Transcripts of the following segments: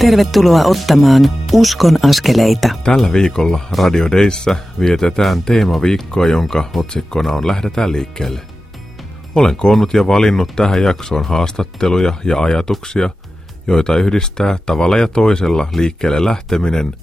Tervetuloa ottamaan Uskon askeleita. Tällä viikolla Radio Dayssä vietetään teemaviikkoa, jonka otsikkona on Lähdetään liikkeelle. Olen koonnut ja valinnut tähän jaksoon haastatteluja ja ajatuksia, joita yhdistää tavalla ja toisella liikkeelle lähteminen.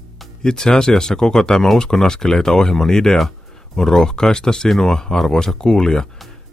Itse asiassa koko tämä Uskon askeleita ohjelman idea on rohkaista sinua, arvoisa kuulija,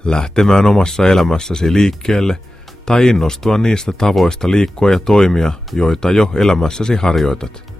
lähtemään omassa elämässäsi liikkeelle – tai innostua niistä tavoista liikkua ja toimia, joita jo elämässäsi harjoitat.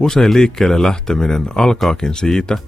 Usein liikkeelle lähteminen alkaakin siitä,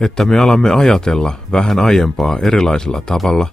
että me alamme ajatella vähän aiempaa erilaisella tavalla,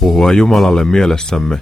puhua Jumalalle mielessämme,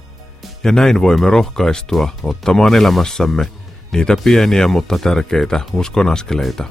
ja näin voimme rohkaistua ottamaan elämässämme niitä pieniä mutta tärkeitä uskonaskeleita.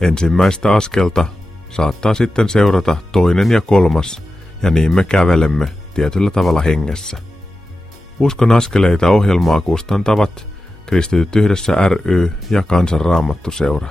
Ensimmäistä askelta saattaa sitten seurata toinen ja kolmas, ja niin me kävelemme tietyllä tavalla hengessä. Uskon askeleita ohjelmaa kustantavat Kristityt yhdessä ry ja Kansanraamattuseura.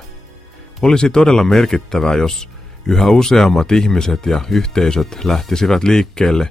Olisi todella merkittävää, jos yhä useammat ihmiset ja yhteisöt lähtisivät liikkeelle,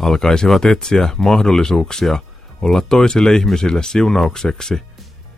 alkaisivat etsiä mahdollisuuksia olla toisille ihmisille siunaukseksi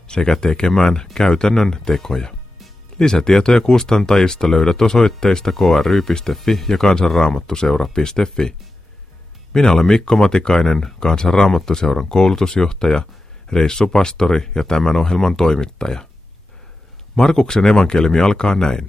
sekä tekemään käytännön tekoja. Lisätietoja kustantajista löydät osoitteista kry.fi ja kansanraamattuseura.fi. Minä olen Mikko Matikainen, Kansanraamattuseuran koulutusjohtaja, reissupastori ja tämän ohjelman toimittaja. Markuksen evankeliumi alkaa näin.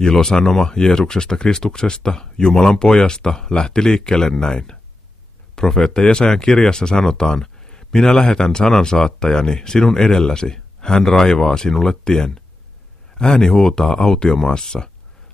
Ilosanoma Jeesuksesta Kristuksesta, Jumalan pojasta, lähti liikkeelle näin. Profeetta Jesajan kirjassa sanotaan, minä lähetän sanansaattajani sinun edelläsi, hän raivaa sinulle tien. Ääni huutaa autiomaassa,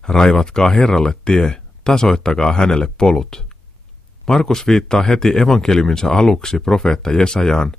raivatkaa Herralle tie, tasoittakaa hänelle polut. Markus viittaa heti evankeliuminsa aluksi profeetta Jesajaan,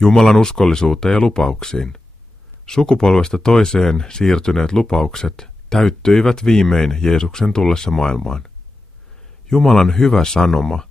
Jumalan uskollisuuteen ja lupauksiin. Sukupolvesta toiseen siirtyneet lupaukset täyttyivät viimein Jeesuksen tullessa maailmaan. Jumalan hyvä sanoma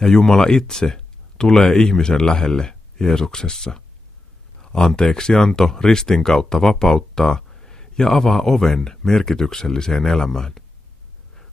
ja Jumala itse tulee ihmisen lähelle Jeesuksessa. Anteeksianto ristin kautta vapauttaa ja avaa oven merkitykselliseen elämään.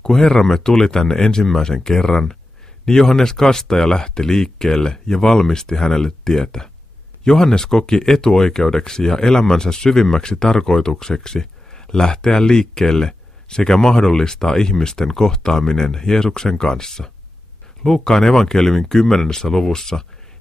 Kun Herramme tuli tänne ensimmäisen kerran – niin Johannes Kastaja lähti liikkeelle ja valmisti hänelle tietä. Johannes koki etuoikeudeksi ja elämänsä syvimmäksi tarkoitukseksi lähteä liikkeelle sekä mahdollistaa ihmisten kohtaaminen Jeesuksen kanssa. Luukkaan evankeliumin kymmenennessä luvussa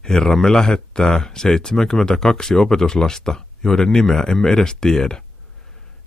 Herramme lähettää 72 opetuslasta, joiden nimeä emme edes tiedä.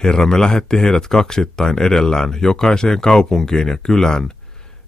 Herramme lähetti heidät kaksittain edellään jokaiseen kaupunkiin ja kylään –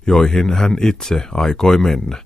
joihin hän itse aikoi mennä.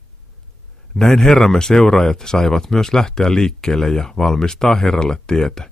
Näin Herramme seuraajat saivat myös lähteä liikkeelle ja valmistaa Herralle tietä.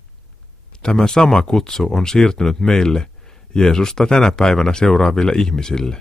Tämä sama kutsu on siirtynyt meille Jeesusta tänä päivänä seuraaville ihmisille.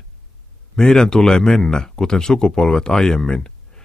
Meidän tulee mennä, kuten sukupolvet aiemmin,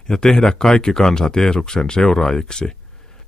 ja tehdä kaikki kansat Jeesuksen seuraajiksi,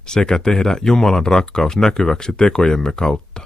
sekä tehdä Jumalan rakkaus näkyväksi tekojemme kautta,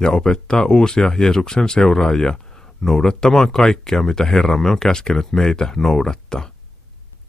ja opettaa uusia Jeesuksen seuraajia – noudattamaan kaikkea, mitä Herramme on käskenyt meitä noudattaa.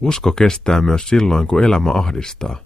Usko kestää myös silloin, kun elämä ahdistaa.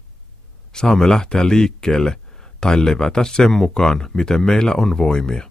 Saamme lähteä liikkeelle tai levätä sen mukaan, miten meillä on voimia.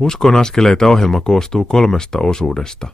Uskon askeleita ohjelma koostuu kolmesta osuudesta.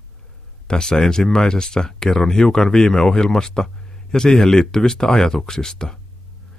Tässä ensimmäisessä kerron hiukan viime ohjelmasta ja siihen liittyvistä ajatuksista.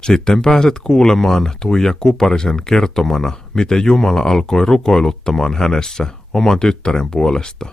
Sitten pääset kuulemaan Tuija Kuparisen kertomana, miten Jumala alkoi rukoiluttamaan hänessä oman tyttären puolesta.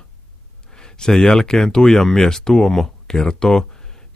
Sen jälkeen Tuijan mies Tuomo kertoo,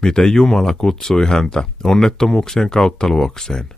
miten Jumala kutsui häntä onnettomuuksien kautta luokseen.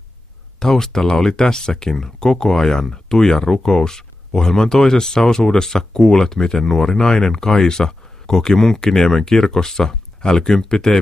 Taustalla oli tässäkin koko ajan Tuijan rukous. Ohjelman toisessa osuudessa kuulet, miten nuori nainen Kaisa koki Munkkiniemen kirkossa l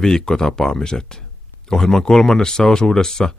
viikkotapaamiset. Ohjelman kolmannessa osuudessa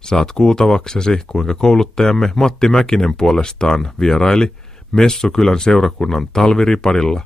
saat kuultavaksesi, kuinka kouluttajamme Matti Mäkinen puolestaan vieraili Messukylän seurakunnan talviriparilla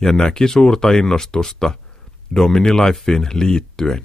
ja näki suurta innostusta Domini Lifeen liittyen.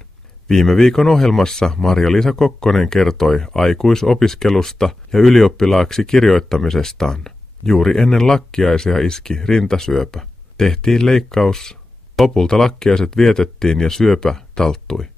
Viime viikon ohjelmassa Marja-Liisa Kokkonen kertoi aikuisopiskelusta ja ylioppilaaksi kirjoittamisestaan. Juuri ennen lakkiaisia iski rintasyöpä. Tehtiin leikkaus, lopulta lakkiaiset vietettiin ja syöpä talttui.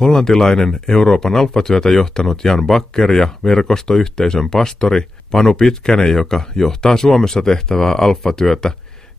Hollantilainen Euroopan alfatyötä johtanut Jan Bakker ja verkostoyhteisön pastori Panu Pitkänen, joka johtaa Suomessa tehtävää alfatyötä,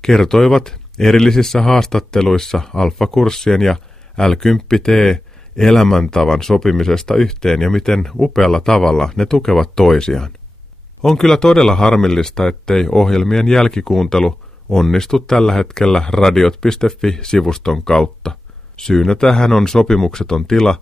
kertoivat erillisissä haastatteluissa alfakurssien ja L10T elämäntavan sopimisesta yhteen ja miten upealla tavalla ne tukevat toisiaan. On kyllä todella harmillista, ettei ohjelmien jälkikuuntelu onnistu tällä hetkellä radiot.fi-sivuston kautta. Syynä tähän on sopimukseton tila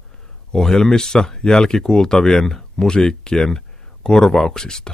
ohjelmissa jälkikuultavien musiikkien korvauksista.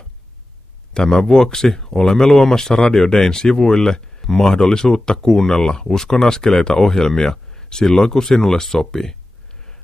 Tämän vuoksi olemme luomassa Radio Dayn sivuille mahdollisuutta kuunnella uskonaskeleita ohjelmia silloin kun sinulle sopii.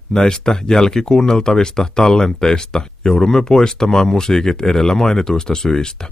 Näistä jälkikuunneltavista tallenteista joudumme poistamaan musiikit edellä mainituista syistä.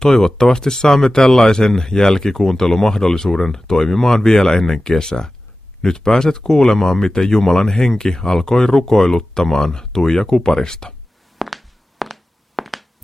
Toivottavasti saamme tällaisen jälkikuuntelumahdollisuuden toimimaan vielä ennen kesää. Nyt pääset kuulemaan, miten Jumalan henki alkoi rukoiluttamaan Tuija Kuparista.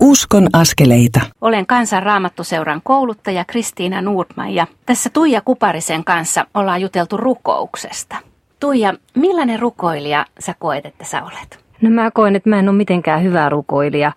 Uskon askeleita. Olen Kansan Raamattuseuran kouluttaja Kristiina Nordman ja tässä Tuija Kuparisen kanssa ollaan juteltu rukouksesta. Tuija, millainen rukoilija sä koet, että sä olet? No mä koen, että mä en ole mitenkään hyvä rukoilija.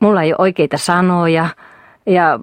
Mulla ei ole oikeita sanoja ja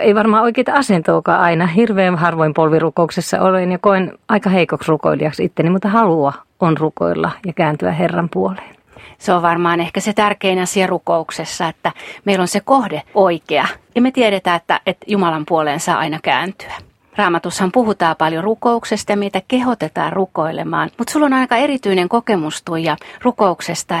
ei varmaan oikeita asentoakaan aina. Hirveän harvoin polvirukouksessa olen ja koen aika heikoksi rukoilijaksi itteni, mutta halua on rukoilla ja kääntyä Herran puoleen. Se on varmaan ehkä se tärkein asia rukouksessa, että meillä on se kohde oikea. Ja me tiedetään, että, että Jumalan puoleen saa aina kääntyä. Raamatussahan puhutaan paljon rukouksesta ja meitä kehotetaan rukoilemaan. Mutta sulla on aika erityinen kokemus Tuija rukouksesta,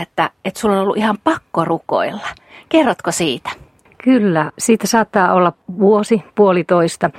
että, että sulla on ollut ihan pakko rukoilla. Kerrotko siitä? Kyllä, siitä saattaa olla vuosi, puolitoista.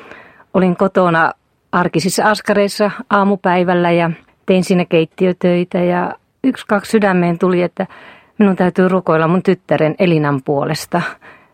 Olin kotona arkisissa askareissa aamupäivällä ja tein siinä keittiötöitä ja yksi kaksi sydämeen tuli, että minun täytyy rukoilla mun tyttären Elinan puolesta.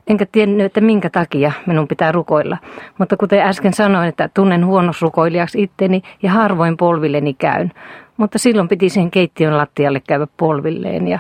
Enkä tiennyt, että minkä takia minun pitää rukoilla. Mutta kuten äsken sanoin, että tunnen huonosrukoilijaksi itteni ja harvoin polvilleni käyn. Mutta silloin piti sen keittiön lattialle käydä polvilleen ja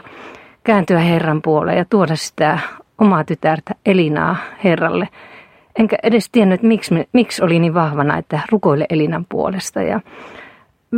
kääntyä Herran puoleen ja tuoda sitä omaa tytärtä Elinaa Herralle. Enkä edes tiennyt, miksi, miksi oli niin vahvana, että rukoile Elinan puolesta. Ja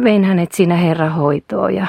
vein hänet siinä Herran hoitoon ja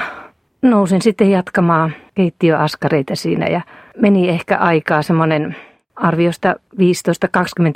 nousin sitten jatkamaan keittiöaskareita siinä ja meni ehkä aikaa semmoinen arviosta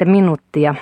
15-20 minuuttia.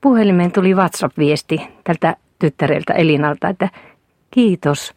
Puhelimeen tuli WhatsApp-viesti tältä tyttäreltä Elinalta, että kiitos,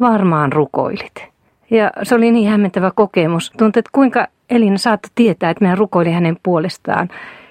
varmaan rukoilit. Ja se oli niin hämmentävä kokemus. Tuntui, että kuinka Elina saattoi tietää, että minä rukoilin hänen puolestaan.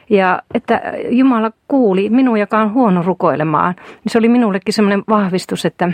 Ja että Jumala kuuli minua, joka on huono rukoilemaan. Niin se oli minullekin semmoinen vahvistus, että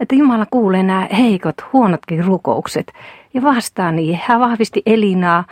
että Jumala kuulee nämä heikot, huonotkin rukoukset ja vastaa niihin. Hän vahvisti Elinaa.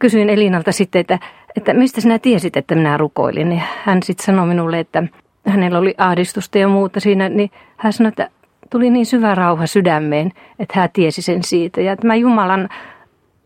Kysyin Elinalta sitten, että, että mistä sinä tiesit, että minä rukoilin. Ja hän sitten sanoi minulle, että hänellä oli ahdistusta ja muuta siinä, niin hän sanoi, että tuli niin syvä rauha sydämeen, että hän tiesi sen siitä. Ja tämä Jumalan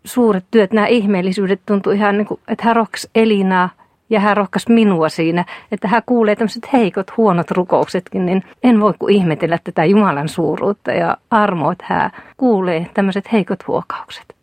suuret työt, nämä ihmeellisyydet tuntui ihan niin kuin, että hän rohkas Elinaa ja hän rohkas minua siinä, että hän kuulee tämmöiset heikot, huonot rukouksetkin, niin en voi kuin ihmetellä tätä Jumalan suuruutta ja armoa, että hän kuulee tämmöiset heikot huokaukset.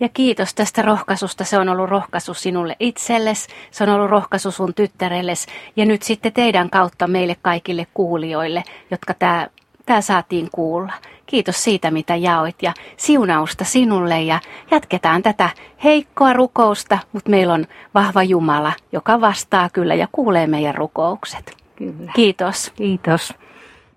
Ja kiitos tästä rohkaisusta. Se on ollut rohkaisu sinulle itsellesi, se on ollut rohkaisu sun tyttärelles ja nyt sitten teidän kautta meille kaikille kuulijoille, jotka tämä tämä saatiin kuulla. Kiitos siitä, mitä jaoit ja siunausta sinulle ja jatketaan tätä heikkoa rukousta, mutta meillä on vahva Jumala, joka vastaa kyllä ja kuulee meidän rukoukset. Kyllä. Kiitos. Kiitos.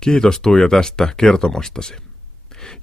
Kiitos Tuija tästä kertomastasi.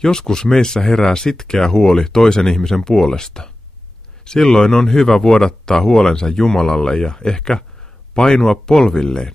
Joskus meissä herää sitkeä huoli toisen ihmisen puolesta. Silloin on hyvä vuodattaa huolensa Jumalalle ja ehkä painua polvilleen.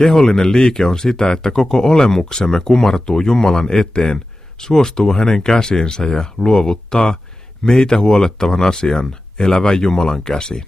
Kehollinen liike on sitä, että koko olemuksemme kumartuu Jumalan eteen, suostuu hänen käsiinsä ja luovuttaa meitä huolettavan asian elävän Jumalan käsiin.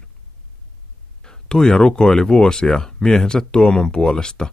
Tuija rukoili vuosia miehensä Tuomon puolesta,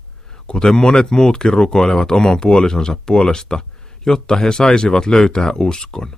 kuten monet muutkin rukoilevat oman puolisonsa puolesta, jotta he saisivat löytää uskon.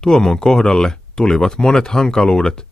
Tuomon kohdalle tulivat monet hankaluudet,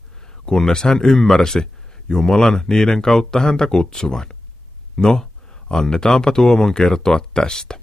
kunnes hän ymmärsi Jumalan niiden kautta häntä kutsuvan. No, annetaanpa Tuomon kertoa tästä.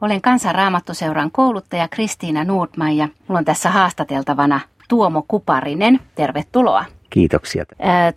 Olen Kansan Raamattuseuran kouluttaja Kristiina Nordman ja mulla on tässä haastateltavana Tuomo Kuparinen. Tervetuloa. Kiitoksia.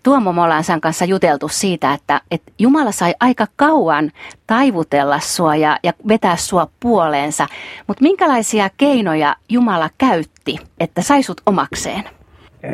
Tuomo, me ollaan sen kanssa juteltu siitä, että, että Jumala sai aika kauan taivutella sua ja, ja vetää sua puoleensa. Mutta minkälaisia keinoja Jumala käytti, että sai sut omakseen?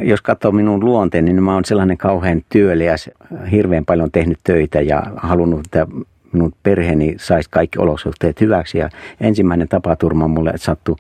Jos katsoo minun luonteeni, niin mä oon sellainen kauhean työliäs, hirveän paljon tehnyt töitä ja halunnut, että minun perheeni saisi kaikki olosuhteet hyväksi. Ja ensimmäinen tapaturma mulle sattui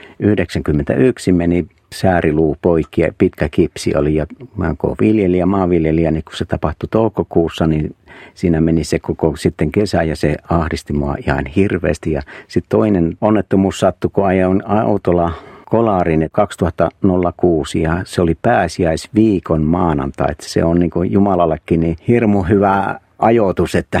91, meni sääriluu poikki ja pitkä kipsi oli. Ja mä oon viljelijä, maanviljelijä, niin kun se tapahtui toukokuussa, niin siinä meni se koko sitten kesä ja se ahdisti mua ihan hirveästi. Ja sitten toinen onnettomuus sattui, kun ajoin autolla Kolarin 2006 ja se oli pääsiäisviikon maanantai. Että se on niin kuin Jumalallekin niin hirmu hyvä ajoitus, että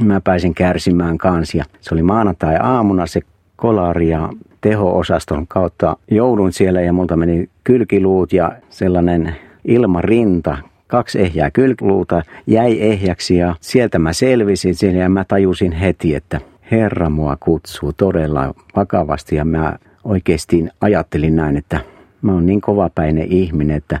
mä pääsin kärsimään kansia. Se oli maanantai aamuna se kolari ja teho-osaston kautta joudun siellä ja multa meni kylkiluut ja sellainen ilmarinta, kaksi ehjää kylkiluuta jäi ehjäksi ja sieltä mä selvisin siellä ja mä tajusin heti, että Herra mua kutsuu todella vakavasti ja mä oikeasti ajattelin näin, että mä oon niin kovapäinen ihminen, että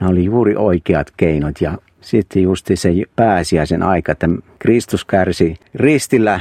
nämä oli juuri oikeat keinot ja sitten justi se pääsiäisen aika, että Kristus kärsi ristillä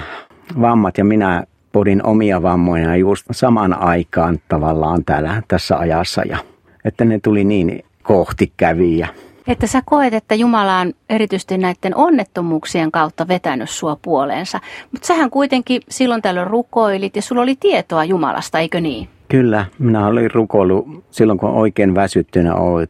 vammat ja minä podin omia vammoja just saman aikaan tavallaan täällä tässä ajassa ja että ne tuli niin kohti käviä. Että sä koet, että Jumala on erityisesti näiden onnettomuuksien kautta vetänyt sua puoleensa. Mutta sähän kuitenkin silloin tällöin rukoilit ja sulla oli tietoa Jumalasta, eikö niin? Kyllä, minä olin rukoillut silloin kun oikein väsyttynä olin,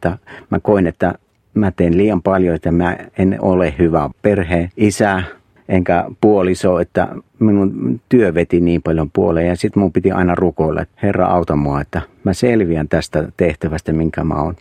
mä koin, että mä teen liian paljon, että mä en ole hyvä perhe, isä, enkä puoliso, että minun työ veti niin paljon puoleen ja sitten mun piti aina rukoilla, että Herra auta mua, että mä selviän tästä tehtävästä, minkä mä oon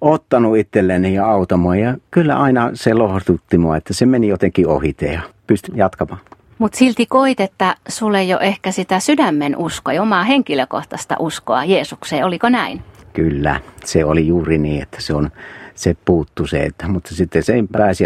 ottanut itselleni ja auta mua. Ja kyllä aina se lohdutti mua, että se meni jotenkin ohite ja pystyn jatkamaan. Mutta silti koit, että sulle jo ehkä sitä sydämen uskoa ja omaa henkilökohtaista uskoa Jeesukseen. Oliko näin? Kyllä, se oli juuri niin, että se on se puuttu se, että, mutta sitten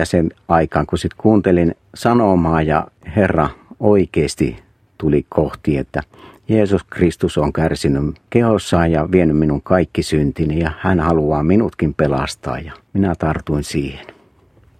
sen aikaan, kun sitten kuuntelin sanomaa ja Herra oikeasti tuli kohti, että Jeesus Kristus on kärsinyt kehossaan ja vienyt minun kaikki syntini ja hän haluaa minutkin pelastaa ja minä tartuin siihen.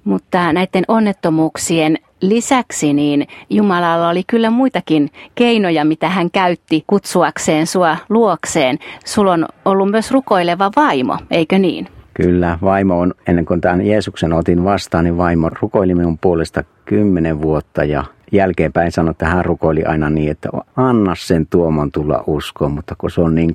Mutta näiden onnettomuuksien lisäksi niin Jumalalla oli kyllä muitakin keinoja, mitä hän käytti kutsuakseen sua luokseen. Sulla on ollut myös rukoileva vaimo, eikö niin? Kyllä, vaimo on, ennen kuin tämän Jeesuksen otin vastaan, niin vaimo rukoili minun puolesta kymmenen vuotta ja jälkeenpäin sanoi, että hän rukoili aina niin, että anna sen tuomon tulla uskoon, mutta kun se on niin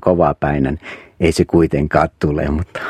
kovapäinen, ei se kuitenkaan tule, mutta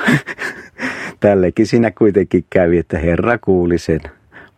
tällekin siinä kuitenkin kävi, että Herra kuuli sen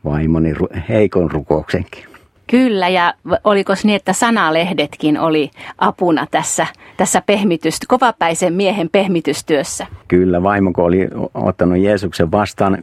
vaimoni heikon rukouksenkin. Kyllä, ja oliko niin, että sanalehdetkin oli apuna tässä, tässä pehmitystä, kovapäisen miehen pehmitystyössä? Kyllä, vaimo kun oli ottanut Jeesuksen vastaan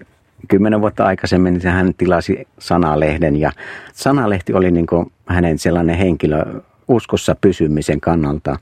kymmenen vuotta aikaisemmin, niin hän tilasi sanalehden ja sanalehti oli niin kuin hänen sellainen henkilö uskossa pysymisen kannalta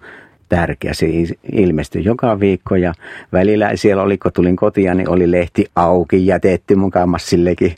tärkeä. Se ilmestyi joka viikko ja välillä siellä oli, kun tulin kotiin, niin oli lehti auki jätetty mukaamassa sillekin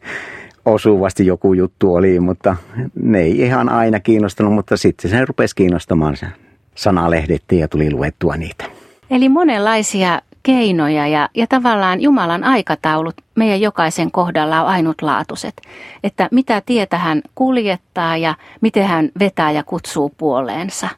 osuvasti joku juttu oli, mutta ne ei ihan aina kiinnostanut, mutta sitten se rupesi kiinnostamaan se sanalehdettiin ja tuli luettua niitä. Eli monenlaisia keinoja ja, ja tavallaan Jumalan aikataulut meidän jokaisen kohdalla on ainutlaatuiset. Että mitä tietä hän kuljettaa ja miten hän vetää ja kutsuu puoleensa.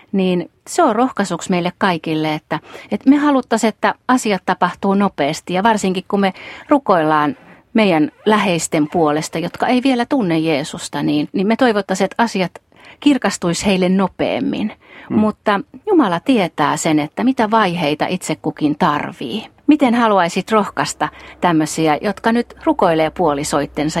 Niin se on rohkaisuksi meille kaikille, että, että me haluttaisiin, että asiat tapahtuu nopeasti ja varsinkin kun me rukoillaan meidän läheisten puolesta, jotka ei vielä tunne Jeesusta, niin, niin me toivottaisiin, että asiat kirkastuisi heille nopeammin. Hmm. Mutta Jumala tietää sen, että mitä vaiheita itse kukin tarvii. Miten haluaisit rohkaista tämmöisiä, jotka nyt rukoilee puolisoittensa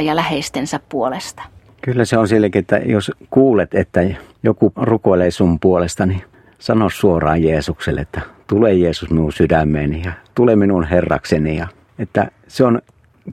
ja läheistensä puolesta? Kyllä se on silläkin, että jos kuulet, että joku rukoilee sun puolesta, niin sano suoraan Jeesukselle, että tule Jeesus minun sydämeeni ja tule minun herrakseni. Ja, että se on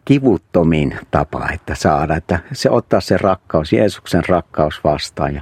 kivuttomin tapa, että saada, että se ottaa se rakkaus, Jeesuksen rakkaus vastaan ja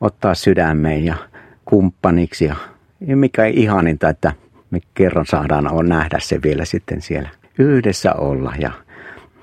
ottaa sydämeen ja kumppaniksi ja, ja mikä ihaninta, että me kerran saadaan on nähdä se vielä sitten siellä yhdessä olla ja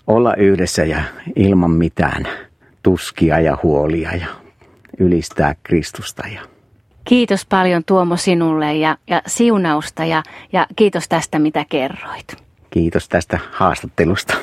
olla yhdessä ja ilman mitään tuskia ja huolia ja ylistää Kristusta. Ja. Kiitos paljon Tuomo sinulle ja, ja siunausta ja, ja kiitos tästä mitä kerroit. Kiitos tästä haastattelusta.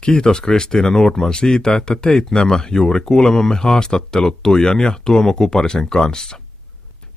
Kiitos Kristiina Nordman siitä, että teit nämä juuri kuulemamme haastattelut Tuijan ja Tuomo Kuparisen kanssa.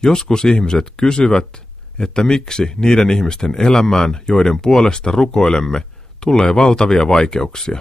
Joskus ihmiset kysyvät, että miksi niiden ihmisten elämään, joiden puolesta rukoilemme, tulee valtavia vaikeuksia.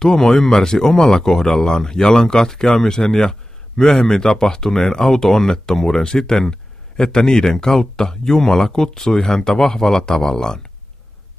Tuomo ymmärsi omalla kohdallaan jalan katkeamisen ja myöhemmin tapahtuneen autoonnettomuuden siten, että niiden kautta Jumala kutsui häntä vahvalla tavallaan.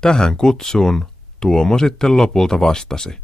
Tähän kutsuun Tuomo sitten lopulta vastasi.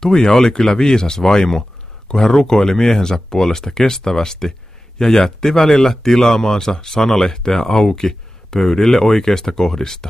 Tuija oli kyllä viisas vaimo, kun hän rukoili miehensä puolesta kestävästi ja jätti välillä tilaamaansa sanalehteä auki pöydille oikeista kohdista.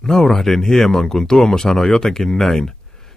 Naurahdin hieman, kun Tuomo sanoi jotenkin näin.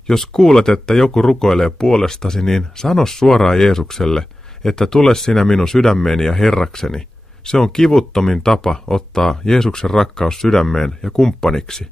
Jos kuulet, että joku rukoilee puolestasi, niin sano suoraan Jeesukselle, että tule sinä minun sydämeeni ja herrakseni. Se on kivuttomin tapa ottaa Jeesuksen rakkaus sydämeen ja kumppaniksi.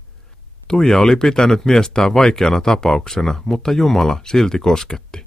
Tuija oli pitänyt miestää vaikeana tapauksena, mutta Jumala silti kosketti.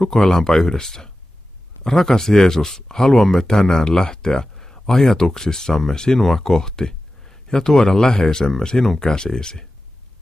Rukoillaanpa yhdessä. Rakas Jeesus, haluamme tänään lähteä ajatuksissamme sinua kohti ja tuoda läheisemme sinun käsiisi.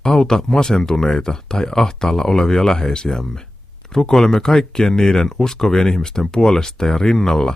Auta masentuneita tai ahtaalla olevia läheisiämme. Rukoilemme kaikkien niiden uskovien ihmisten puolesta ja rinnalla,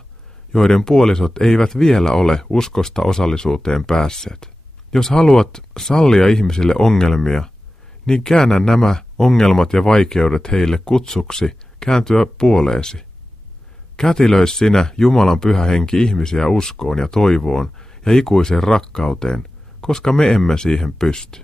joiden puolisot eivät vielä ole uskosta osallisuuteen päässeet. Jos haluat sallia ihmisille ongelmia, niin käännä nämä ongelmat ja vaikeudet heille kutsuksi kääntyä puoleesi. Kätilöis sinä Jumalan pyhä henki ihmisiä uskoon ja toivoon ja ikuiseen rakkauteen, koska me emme siihen pysty.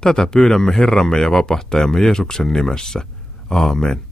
Tätä pyydämme Herramme ja vapahtajamme Jeesuksen nimessä. Aamen.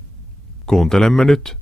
Kuuntelemme nyt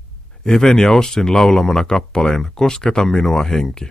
Even ja Ossin laulamana kappaleen Kosketa minua henki.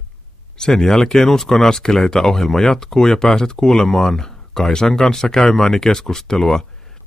Sen jälkeen Uskon askeleita ohjelma jatkuu ja pääset kuulemaan Kaisan kanssa käymääni keskustelua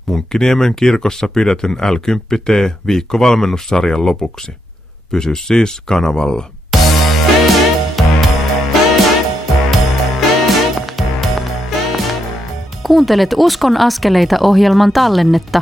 Munkkiniemen kirkossa pidetyn L10T viikkovalmennussarjan lopuksi. Pysy siis kanavalla. Kuuntelet Uskon askeleita ohjelman tallennetta,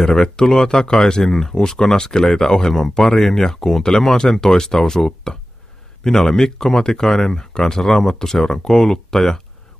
Tervetuloa takaisin Uskon askeleita ohjelman pariin ja kuuntelemaan sen toista osuutta. Minä olen Mikko Matikainen, Kansanraamattuseuran kouluttaja,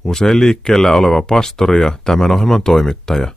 usein liikkeellä oleva pastori ja tämän ohjelman toimittaja.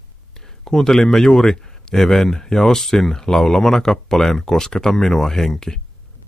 Kuuntelimme juuri Even ja Ossin laulamana kappaleen Kosketa minua henki.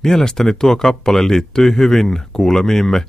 Mielestäni tuo kappale liittyi hyvin kuulemiimme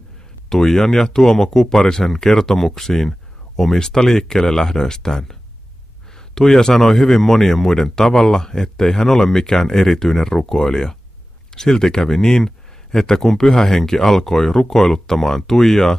Tuijan ja Tuomo Kuparisen kertomuksiin omista liikkeelle lähdöistään. Tuija sanoi hyvin monien muiden tavalla, ettei hän ole mikään erityinen rukoilija. Silti kävi niin, että kun pyhä henki alkoi rukoiluttamaan Tuijaa,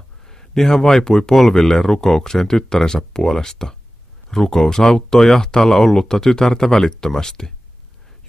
niin hän vaipui polvilleen rukoukseen tyttärensä puolesta. Rukous auttoi jahtaalla ollutta tytärtä välittömästi.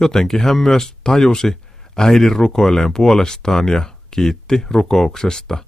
Jotenkin hän myös tajusi äidin rukoilleen puolestaan ja kiitti rukouksesta.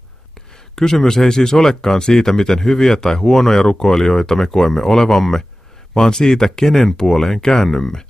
Kysymys ei siis olekaan siitä, miten hyviä tai huonoja rukoilijoita me koemme olevamme, vaan siitä, kenen puoleen käännymme.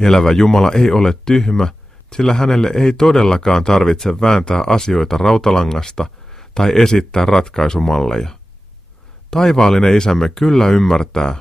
Elävä Jumala ei ole tyhmä, sillä hänelle ei todellakaan tarvitse vääntää asioita rautalangasta tai esittää ratkaisumalleja. Taivaallinen isämme kyllä ymmärtää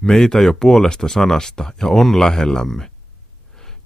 meitä jo puolesta sanasta ja on lähellämme.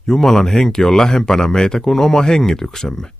Jumalan henki on lähempänä meitä kuin oma hengityksemme.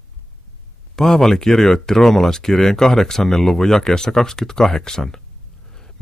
Paavali kirjoitti roomalaiskirjeen kahdeksannen luvun jakeessa 28.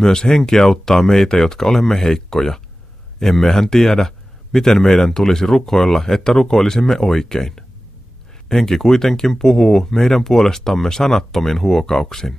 Myös henki auttaa meitä, jotka olemme heikkoja. Emmehän tiedä, miten meidän tulisi rukoilla, että rukoilisimme oikein. Henki kuitenkin puhuu meidän puolestamme sanattomin huokauksin.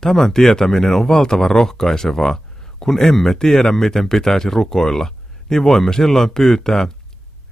Tämän tietäminen on valtava rohkaisevaa, kun emme tiedä, miten pitäisi rukoilla, niin voimme silloin pyytää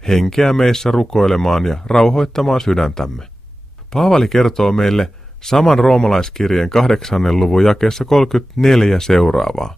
henkeä meissä rukoilemaan ja rauhoittamaan sydäntämme. Paavali kertoo meille saman roomalaiskirjeen kahdeksannen luvun jakeessa 34 seuraavaa.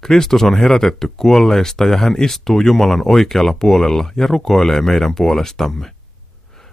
Kristus on herätetty kuolleista ja hän istuu Jumalan oikealla puolella ja rukoilee meidän puolestamme.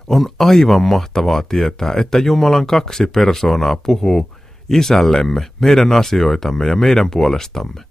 On aivan mahtavaa tietää, että Jumalan kaksi persoonaa puhuu isällemme, meidän asioitamme ja meidän puolestamme.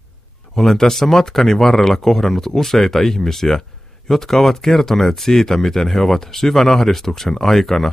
Olen tässä matkani varrella kohdannut useita ihmisiä, jotka ovat kertoneet siitä, miten he ovat syvän ahdistuksen aikana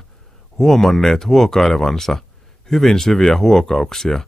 huomanneet huokailevansa hyvin syviä huokauksia,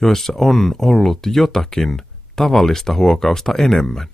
joissa on ollut jotakin tavallista huokausta enemmän.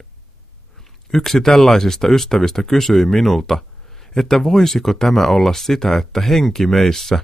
Yksi tällaisista ystävistä kysyi minulta, että voisiko tämä olla sitä, että henki meissä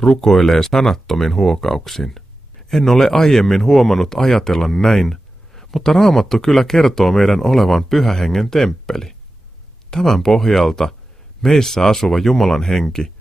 rukoilee sanattomin huokauksin. En ole aiemmin huomannut ajatella näin, mutta raamattu kyllä kertoo meidän olevan pyhähengen temppeli. Tämän pohjalta meissä asuva Jumalan henki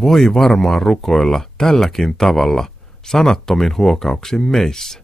voi varmaan rukoilla tälläkin tavalla sanattomin huokauksin meissä.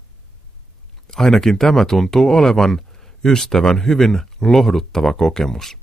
Ainakin tämä tuntuu olevan ystävän hyvin lohduttava kokemus.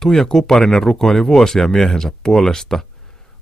Tuija Kuparinen rukoili vuosia miehensä puolesta.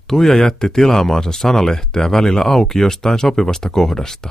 Tuija jätti tilaamaansa sanalehteä välillä auki jostain sopivasta kohdasta.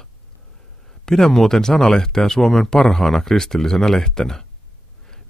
Pidän muuten sanalehteä Suomen parhaana kristillisenä lehtenä.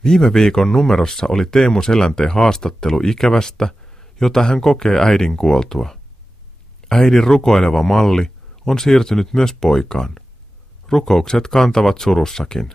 Viime viikon numerossa oli Teemu Selänteen haastattelu ikävästä, jota hän kokee äidin kuoltua. Äidin rukoileva malli on siirtynyt myös poikaan. Rukoukset kantavat surussakin.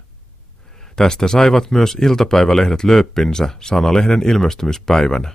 Tästä saivat myös iltapäivälehdet lööppinsä sanalehden ilmestymispäivänä.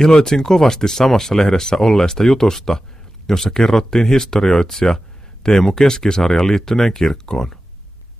Iloitsin kovasti samassa lehdessä olleesta jutusta, jossa kerrottiin historioitsija Teemu Keskisarjan liittyneen kirkkoon.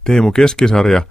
Teemu Keskisarja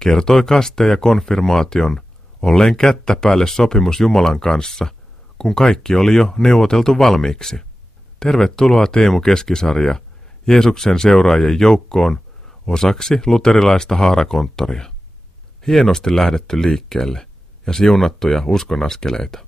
kertoi kasteen ja konfirmaation olleen kättä päälle sopimus Jumalan kanssa, kun kaikki oli jo neuvoteltu valmiiksi. Tervetuloa Teemu Keskisarja Jeesuksen seuraajien joukkoon osaksi luterilaista haarakonttoria. Hienosti lähdetty liikkeelle ja siunattuja uskonaskeleita.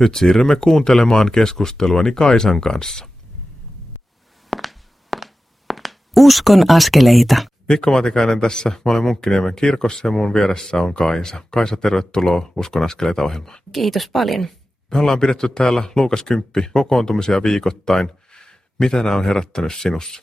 Nyt siirrymme kuuntelemaan keskusteluani Kaisan kanssa. Uskon askeleita. Mikko Matikainen tässä. Mä olen Munkkiniemen kirkossa ja mun vieressä on Kaisa. Kaisa, tervetuloa Uskon askeleita ohjelmaan. Kiitos paljon. Me ollaan pidetty täällä Luukas 10 kokoontumisia viikoittain. Mitä nämä on herättänyt sinussa?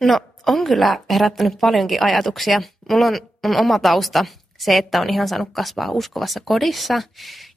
No on kyllä herättänyt paljonkin ajatuksia. Mulla on, on oma tausta se, että on ihan saanut kasvaa uskovassa kodissa,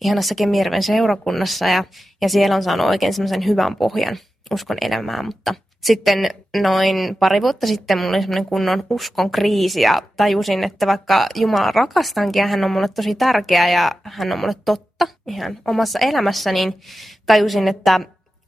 ihanassa Kemijärven seurakunnassa ja, ja siellä on saanut oikein semmoisen hyvän pohjan uskon elämään, mutta sitten noin pari vuotta sitten mulla oli semmoinen kunnon uskon kriisi ja tajusin, että vaikka Jumala rakastankin ja hän on mulle tosi tärkeä ja hän on mulle totta ihan omassa elämässä, niin tajusin, että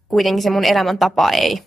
kuitenkin se mun elämäntapa ei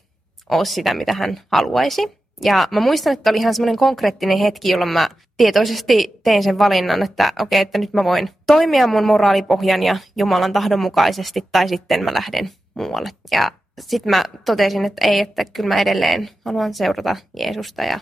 ole sitä, mitä hän haluaisi. Ja mä muistan, että oli ihan semmoinen konkreettinen hetki, jolloin mä tietoisesti tein sen valinnan, että okei, okay, että nyt mä voin toimia mun moraalipohjan ja Jumalan tahdon mukaisesti, tai sitten mä lähden muualle. Ja sitten mä totesin, että ei, että kyllä mä edelleen haluan seurata Jeesusta ja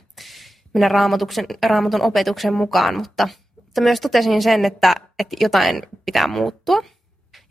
mennä raamatuksen, raamatun opetuksen mukaan, mutta, mutta myös totesin sen, että, että jotain pitää muuttua.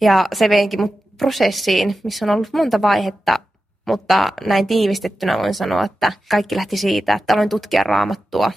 Ja se veikin mut prosessiin, missä on ollut monta vaihetta, mutta näin tiivistettynä voin sanoa, että kaikki lähti siitä, että aloin tutkia raamattua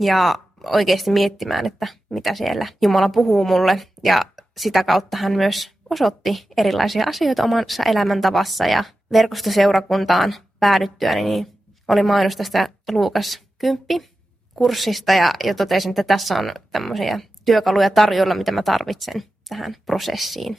ja oikeasti miettimään, että mitä siellä Jumala puhuu mulle. Ja sitä kautta hän myös osoitti erilaisia asioita omassa elämäntavassa ja verkostoseurakuntaan päädyttyä, niin oli mainos tästä Luukas 10 kurssista ja, ja totesin, että tässä on tämmöisiä työkaluja tarjolla, mitä mä tarvitsen tähän prosessiin.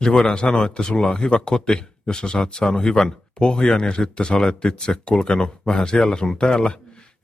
Eli voidaan sanoa, että sulla on hyvä koti, jossa sä oot saanut hyvän pohjan ja sitten sä olet itse kulkenut vähän siellä sun täällä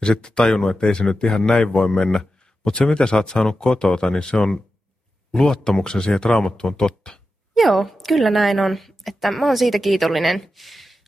ja sitten tajunnut, että ei se nyt ihan näin voi mennä. Mutta se, mitä sä oot saanut kotota, niin se on luottamuksen siihen, että raamattu on totta. Joo, kyllä näin on. Että mä oon siitä kiitollinen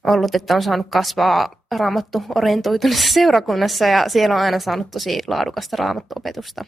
ollut, että on saanut kasvaa raamattu orientoituneessa seurakunnassa ja siellä on aina saanut tosi laadukasta raamattuopetusta.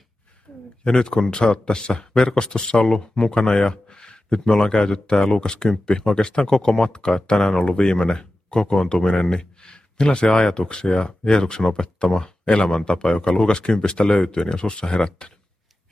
Ja nyt kun sä oot tässä verkostossa ollut mukana ja nyt me ollaan käyty tämä Luukas 10 oikeastaan koko matka, että tänään on ollut viimeinen kokoontuminen, niin millaisia ajatuksia Jeesuksen opettama elämäntapa, joka Luukas 10 löytyy, niin on sussa herättänyt?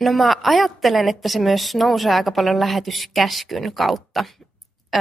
No mä ajattelen, että se myös nousee aika paljon lähetyskäskyn kautta,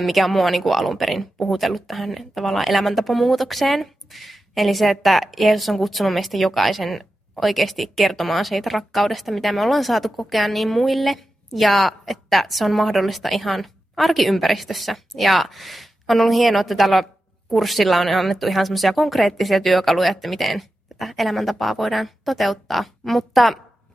mikä on mua niin kuin alun perin puhutellut tähän tavallaan elämäntapamuutokseen. Eli se, että Jeesus on kutsunut meistä jokaisen oikeasti kertomaan siitä rakkaudesta, mitä me ollaan saatu kokea niin muille, ja että se on mahdollista ihan arkiympäristössä. Ja on ollut hienoa, että tällä kurssilla on annettu ihan semmoisia konkreettisia työkaluja, että miten tätä elämäntapaa voidaan toteuttaa. Mutta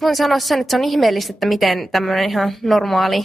voin sanoa sen, että se on ihmeellistä, että miten tämmöinen ihan normaali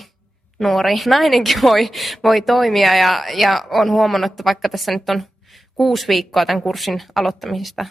nuori nainenkin voi, voi toimia. Ja, ja on huomannut, että vaikka tässä nyt on kuusi viikkoa tämän kurssin aloittamisesta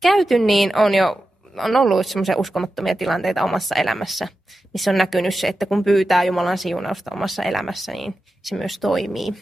käyty, niin on jo on ollut semmoisia uskomattomia tilanteita omassa elämässä, missä on näkynyt se, että kun pyytää Jumalan siunausta omassa elämässä, niin se myös toimii.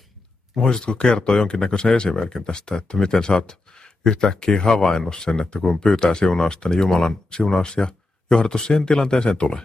Voisitko kertoa jonkinnäköisen esimerkin tästä, että miten sä oot yhtäkkiä havainnut sen, että kun pyytää siunausta, niin Jumalan siunaus ja johdatus siihen tilanteeseen tulee?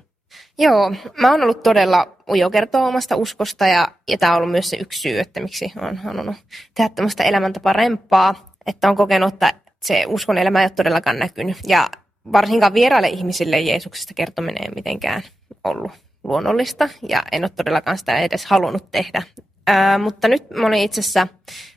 Joo, mä oon ollut todella ujo kertoa omasta uskosta ja, ja tämä on ollut myös se yksi syy, että miksi olen halunnut tehdä tämmöistä elämäntapa rempaa, että on kokenut, että se uskon elämä ei ole todellakaan näkynyt ja varsinkaan vieraille ihmisille Jeesuksesta kertominen ei mitenkään ollut luonnollista ja en ole todellakaan sitä edes halunnut tehdä. Ää, mutta nyt mä olin itse asiassa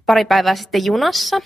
pari päivää sitten junassa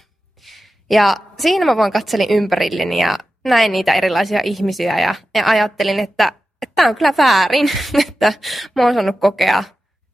ja siinä mä vaan katselin ympärilleni ja näin niitä erilaisia ihmisiä ja, ja ajattelin, että tämä on kyllä väärin, että mä oon saanut kokea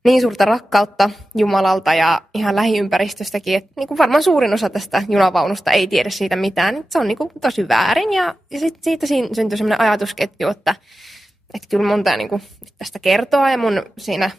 niin suurta rakkautta Jumalalta ja ihan lähiympäristöstäkin, että niin kuin varmaan suurin osa tästä junavaunusta ei tiedä siitä mitään, niin se on niin kuin tosi väärin. Ja, ja sit siitä syntyi sellainen ajatusketju, että, että kyllä mun tämä niin kuin tästä kertoa ja mun siinä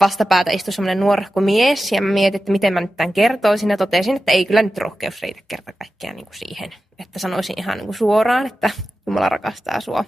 vastapäätä istui semmoinen nuorehko mies ja mä mietin, että miten mä nyt tämän kertoisin ja totesin, että ei kyllä nyt rohkeus riitä kerta kaikkiaan niin kuin siihen, että sanoisin ihan niin kuin suoraan, että Jumala rakastaa sua.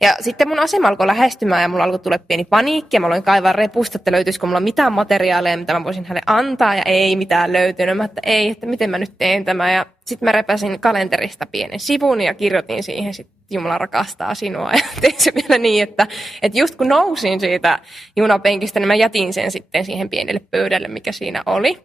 Ja sitten mun asema alkoi lähestymään ja mulla alkoi tulla pieni paniikki ja mä aloin kaivaa repusta, että löytyisikö mulla mitään materiaaleja, mitä mä voisin hänelle antaa ja ei mitään löytynyt. Mä että ei, että miten mä nyt teen tämä. Ja sitten mä repäsin kalenterista pienen sivun ja kirjoitin siihen sitten Jumala rakastaa sinua. Ja tein se vielä niin, että, että just kun nousin siitä junapenkistä, niin mä jätin sen sitten siihen pienelle pöydälle, mikä siinä oli.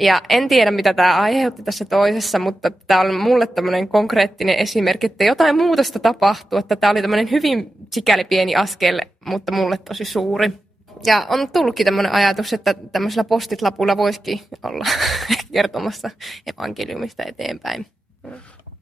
Ja en tiedä, mitä tämä aiheutti tässä toisessa, mutta tämä on mulle tämmöinen konkreettinen esimerkki, että jotain muutosta tapahtuu. Että tämä oli tämmöinen hyvin sikäli pieni askel, mutta mulle tosi suuri. Ja on tullutkin tämmöinen ajatus, että tämmöisellä postitlapulla voisikin olla kertomassa evankeliumista eteenpäin.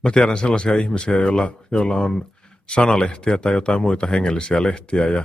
Mä tiedän sellaisia ihmisiä, joilla, joilla on sanalehtiä tai jotain muita hengellisiä lehtiä ja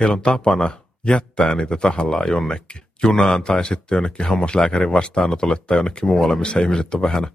heillä on tapana jättää niitä tahallaan jonnekin junaan tai sitten jonnekin hammaslääkärin vastaanotolle tai jonnekin muualle, missä ihmiset on vähän,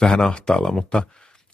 vähän ahtaalla. Mutta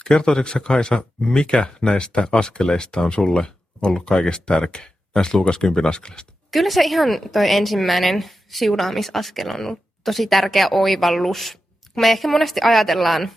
kertoisitko Kaisa, mikä näistä askeleista on sulle ollut kaikista tärkeä, näistä Luukas 10 askeleista? Kyllä se ihan toi ensimmäinen siunaamisaskel on ollut tosi tärkeä oivallus. Me ehkä monesti ajatellaan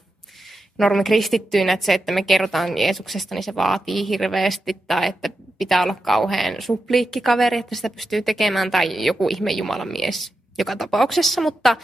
normi kristittyinä, että se, että me kerrotaan Jeesuksesta, niin se vaatii hirveästi, tai että pitää olla kauhean supliikkikaveri, että sitä pystyy tekemään, tai joku ihme Jumalan mies joka tapauksessa, mutta,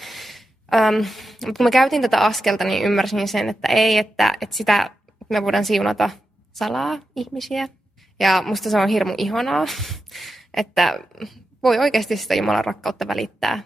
ähm, kun me käytiin tätä askelta, niin ymmärsin sen, että ei, että, että sitä me voidaan siunata salaa ihmisiä, ja musta se on hirmu ihanaa, että voi oikeasti sitä Jumalan rakkautta välittää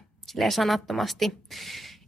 sanattomasti.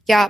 Ja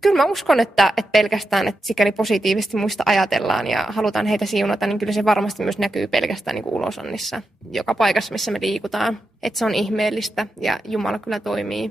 kyllä mä uskon, että, että pelkästään, että sikäli positiivisesti muista ajatellaan ja halutaan heitä siunata, niin kyllä se varmasti myös näkyy pelkästään niin ulosannissa, joka paikassa, missä me liikutaan. Että se on ihmeellistä ja Jumala kyllä toimii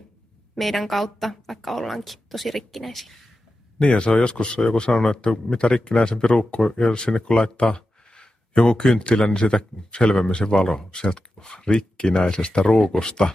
meidän kautta, vaikka ollaankin tosi rikkinäisiä. Niin ja se on joskus joku sanonut, että mitä rikkinäisempi ruukku, ja sinne kun laittaa joku kynttilä, niin sitä selvemmin se valo sieltä rikkinäisestä ruukusta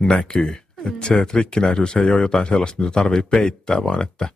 näkyy. Mm. Että se, että rikkinäisyys ei ole jotain sellaista, mitä tarvii peittää, vaan että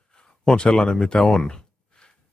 on sellainen, mitä on.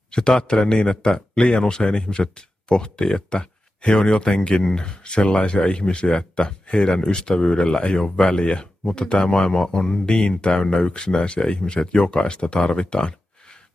Sitten ajattelen niin, että liian usein ihmiset pohtii, että he on jotenkin sellaisia ihmisiä, että heidän ystävyydellä ei ole väliä, mutta mm. tämä maailma on niin täynnä yksinäisiä ihmisiä, että jokaista tarvitaan.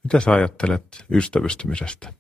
Mitä sä ajattelet ystävystymisestä?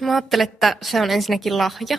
Mä ajattelen, että se on ensinnäkin lahja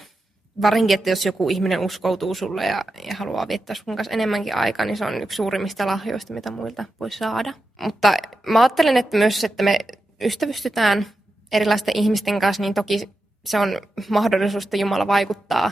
varinkin, että jos joku ihminen uskoutuu sulle ja, ja haluaa viettää sun kanssa enemmänkin aikaa, niin se on yksi suurimmista lahjoista, mitä muilta voi saada. Mutta mä ajattelen, että myös, että me ystävystytään erilaisten ihmisten kanssa, niin toki se on mahdollisuus, että Jumala vaikuttaa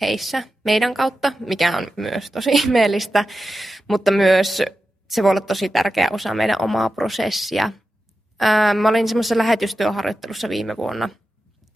heissä meidän kautta, mikä on myös tosi ihmeellistä, mutta myös se voi olla tosi tärkeä osa meidän omaa prosessia. Ää, mä olin semmoisessa lähetystyöharjoittelussa viime vuonna –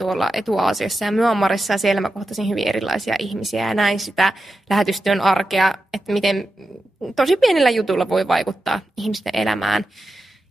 tuolla Etu-Aasiassa ja Myanmarissa ja siellä mä kohtasin hyvin erilaisia ihmisiä ja näin sitä lähetystyön arkea, että miten tosi pienillä jutuilla voi vaikuttaa ihmisten elämään.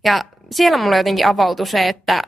Ja siellä mulle jotenkin avautui se, että,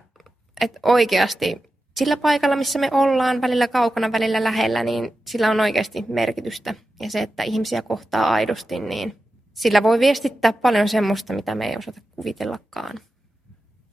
että oikeasti sillä paikalla, missä me ollaan, välillä kaukana, välillä lähellä, niin sillä on oikeasti merkitystä. Ja se, että ihmisiä kohtaa aidosti, niin sillä voi viestittää paljon semmoista, mitä me ei osata kuvitellakaan.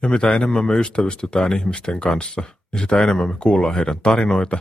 Ja mitä enemmän me ystävystytään ihmisten kanssa, niin sitä enemmän me kuullaan heidän tarinoita.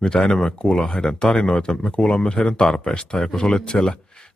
Mitä enemmän me kuullaan heidän tarinoita, me kuullaan myös heidän tarpeistaan. Ja kun sä olit siellä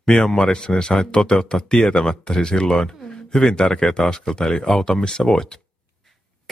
Myanmarissa, niin sait toteuttaa tietämättäsi silloin hyvin tärkeää askelta, eli auta missä voit.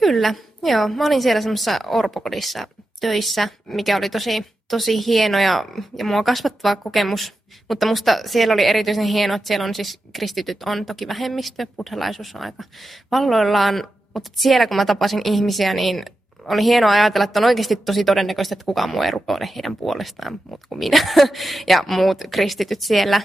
Kyllä, joo. Mä olin siellä semmoisessa orpokodissa töissä, mikä oli tosi, tosi hieno ja, ja mua kasvattava kokemus. Mutta musta siellä oli erityisen hieno, että siellä on siis kristityt on toki vähemmistö, buddhalaisuus on aika valloillaan. Mutta siellä kun mä tapasin ihmisiä, niin oli hienoa ajatella, että on oikeasti tosi todennäköistä, että kukaan muu ei rukoile heidän puolestaan, muut kuin minä ja muut kristityt siellä.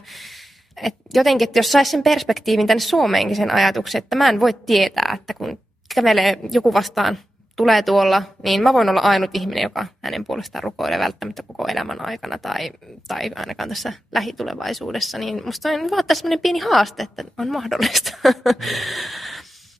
Et jotenkin, että jos saisi sen perspektiivin tänne Suomeenkin sen ajatuksen, että mä en voi tietää, että kun kävelee joku vastaan tulee tuolla, niin mä voin olla ainut ihminen, joka hänen puolestaan rukoilee välttämättä koko elämän aikana tai, tai ainakaan tässä lähitulevaisuudessa. Niin musta on vaan tässä pieni haaste, että on mahdollista.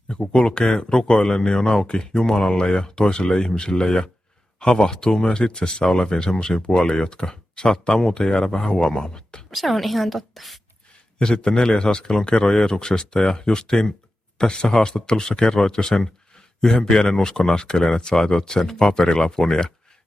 Ja kun kulkee rukoille, niin on auki Jumalalle ja toiselle ihmisille ja havahtuu myös itsessä oleviin semmoisiin puoliin, jotka saattaa muuten jäädä vähän huomaamatta. Se on ihan totta. Ja sitten neljäs askel on kerro Jeesuksesta ja justiin tässä haastattelussa kerroit jo sen yhden pienen uskon askeleen, että sä laitoit sen paperilapun ja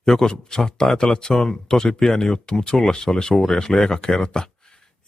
joku saattaa ajatella, että se on tosi pieni juttu, mutta sulle se oli suuri ja se oli eka kerta.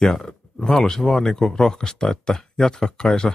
Ja mä haluaisin vaan niin kuin rohkaista, että jatka Kaisa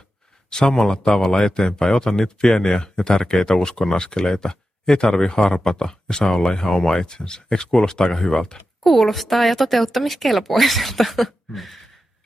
samalla tavalla eteenpäin. Ota niitä pieniä ja tärkeitä uskonaskeleita. Ei tarvi harpata ja saa olla ihan oma itsensä. Eikö kuulosta aika hyvältä? Kuulostaa ja toteuttamiskelpoiselta. Hmm.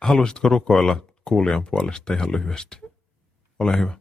Haluaisitko rukoilla kuulijan puolesta ihan lyhyesti? Ole hyvä.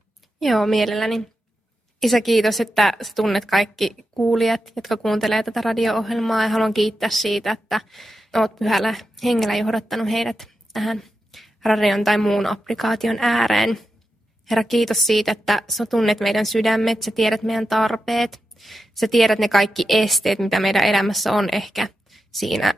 Joo, mielelläni. Isä, kiitos, että sä tunnet kaikki kuulijat, jotka kuuntelee tätä radio-ohjelmaa ja haluan kiittää siitä, että oot pyhällä hengellä johdattanut heidät tähän radion tai muun applikaation ääreen. Herra, kiitos siitä, että sä tunnet meidän sydämet, sä tiedät meidän tarpeet, sä tiedät ne kaikki esteet, mitä meidän elämässä on ehkä siinä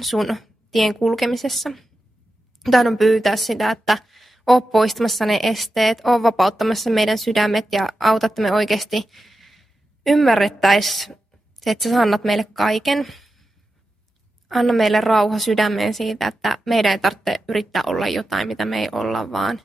sun tien kulkemisessa. Tahdon pyytää sitä, että ole poistamassa ne esteet, ole vapauttamassa meidän sydämet ja auta, että me oikeasti ymmärrettäisiin se, että sä annat meille kaiken. Anna meille rauha sydämeen siitä, että meidän ei tarvitse yrittää olla jotain, mitä me ei olla, vaan,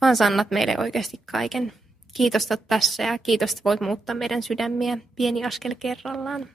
vaan sä annat meille oikeasti kaiken. Kiitos, että tässä ja kiitos, että voit muuttaa meidän sydämiä pieni askel kerrallaan.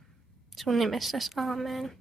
Sun nimessä, aamen.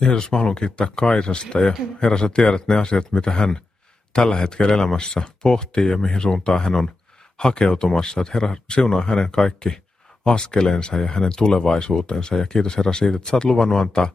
Jeesus, mä haluan kiittää Kaisasta ja Herra, sä tiedät ne asiat, mitä hän tällä hetkellä elämässä pohtii ja mihin suuntaan hän on hakeutumassa. Että Herra, siunaa hänen kaikki askelensa ja hänen tulevaisuutensa. Ja kiitos Herra siitä, että sä oot luvannut antaa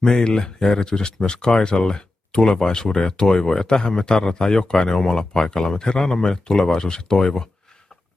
meille ja erityisesti myös Kaisalle tulevaisuuden ja toivo. Ja tähän me tarvitaan jokainen omalla paikalla. Mutta Herra, anna meille tulevaisuus ja toivo.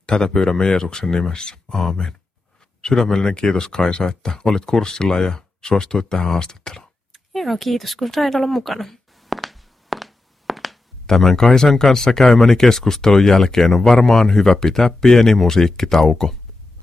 Tätä pyydämme Jeesuksen nimessä. Aamen. Sydämellinen kiitos Kaisa, että olit kurssilla ja suostuit tähän haastatteluun. Joo, kiitos kun sain olla mukana. Tämän Kaisan kanssa käymäni keskustelun jälkeen on varmaan hyvä pitää pieni musiikkitauko.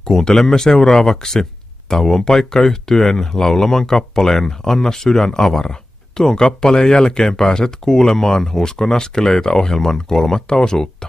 Kuuntelemme seuraavaksi tauon paikka yhtyen laulaman kappaleen Anna sydän avara. Tuon kappaleen jälkeen pääset kuulemaan Uskon askeleita ohjelman kolmatta osuutta.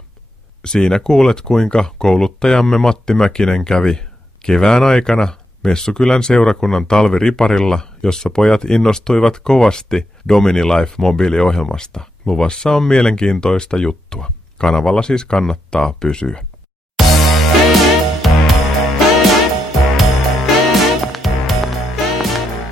Siinä kuulet kuinka kouluttajamme Matti Mäkinen kävi kevään aikana Messukylän seurakunnan talviriparilla, jossa pojat innostuivat kovasti Domini Life mobiiliohjelmasta. Luvassa on mielenkiintoista juttua. Kanavalla siis kannattaa pysyä.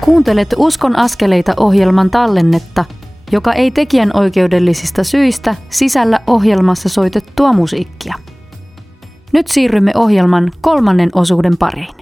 Kuuntelet Uskon askeleita ohjelman tallennetta, joka ei tekijän oikeudellisista syistä sisällä ohjelmassa soitettua musiikkia. Nyt siirrymme ohjelman kolmannen osuuden pariin.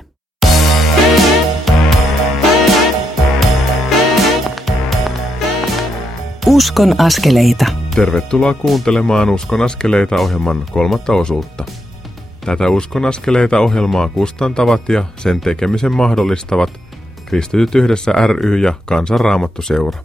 Uskon askeleita. Tervetuloa kuuntelemaan Uskon askeleita ohjelman kolmatta osuutta. Tätä Uskon askeleita ohjelmaa kustantavat ja sen tekemisen mahdollistavat Kristityt yhdessä ry ja Kansanraamattu seura.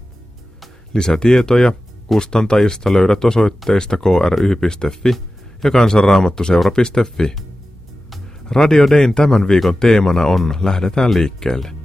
Lisätietoja kustantajista löydät osoitteista kry.fi ja kansanraamattuseura.fi. Radio Dayn tämän viikon teemana on Lähdetään liikkeelle –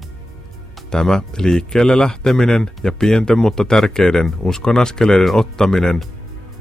Tämä liikkeelle lähteminen ja pienten mutta tärkeiden uskonaskeleiden ottaminen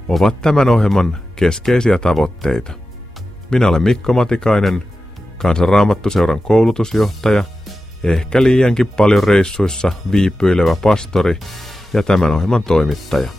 ovat tämän ohjelman keskeisiä tavoitteita. Minä olen Mikko Matikainen, kansanraamattuseuran koulutusjohtaja, ehkä liiankin paljon reissuissa viipyilevä pastori ja tämän ohjelman toimittaja.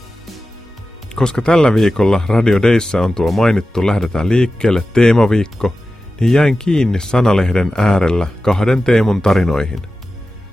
Koska tällä viikolla Radio Dayssä on tuo mainittu Lähdetään liikkeelle teemaviikko, niin jäin kiinni sanalehden äärellä kahden teemun tarinoihin –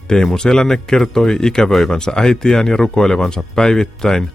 Teemu Selänne kertoi ikävöivänsä äitiään ja rukoilevansa päivittäin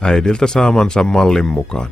äidiltä saamansa mallin mukaan.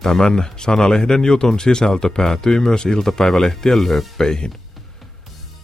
Tämän sanalehden jutun sisältö päätyi myös iltapäivälehtien lööppeihin.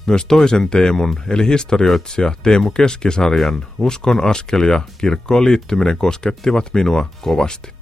Myös toisen Teemun, eli historioitsija Teemu Keskisarjan uskon askel ja kirkkoon liittyminen koskettivat minua kovasti.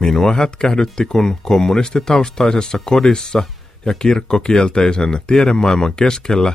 Minua hätkähdytti, kun kommunistitaustaisessa kodissa ja kirkkokielteisen tiedemaailman keskellä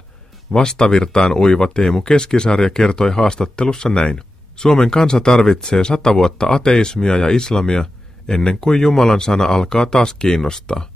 vastavirtaan uiva Teemu Keskisarja kertoi haastattelussa näin. Suomen kansa tarvitsee sata vuotta ateismia ja islamia ennen kuin Jumalan sana alkaa taas kiinnostaa.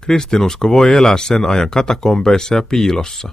Kristinusko voi elää sen ajan katakombeissa ja piilossa.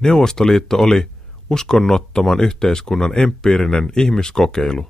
Neuvostoliitto oli uskonnottoman yhteiskunnan empiirinen ihmiskokeilu.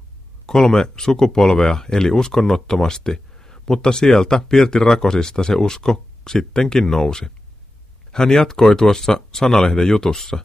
Kolme sukupolvea eli uskonnottomasti, mutta sieltä Pirti Rakosista se usko sittenkin nousi. Hän jatkoi tuossa sanalehden jutussa.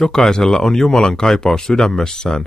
Jokaisella on Jumalan kaipaus sydämessään,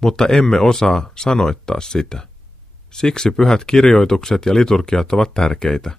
mutta emme osaa sanoittaa sitä. Siksi pyhät kirjoitukset ja liturgiat ovat tärkeitä.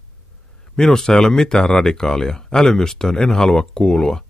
Minussa ei ole mitään radikaalia, älymystöön en halua kuulua.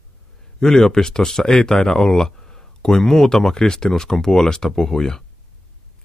Yliopistossa ei taida olla kuin muutama kristinuskon puolesta puhuja.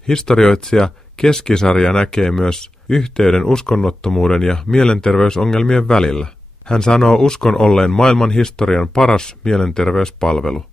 Historioitsija Keskisarja näkee myös yhteyden uskonnottomuuden ja mielenterveysongelmien välillä. Hän sanoo uskon olleen maailman historian paras mielenterveyspalvelu.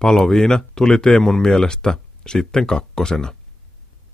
Paloviina tuli Teemun mielestä sitten kakkosena.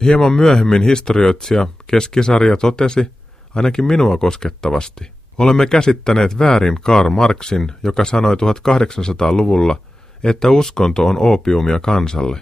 Hieman myöhemmin historioitsija Keskisarja totesi, ainakin minua koskettavasti. Olemme käsittäneet väärin Karl Marxin, joka sanoi 1800-luvulla, että uskonto on opiumia kansalle.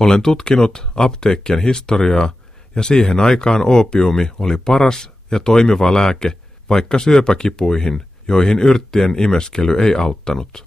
Olen tutkinut apteekkien historiaa, ja siihen aikaan opiumi oli paras ja toimiva lääke vaikka syöpäkipuihin, joihin yrttien imeskely ei auttanut.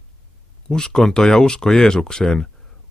Uskonto ja usko Jeesukseen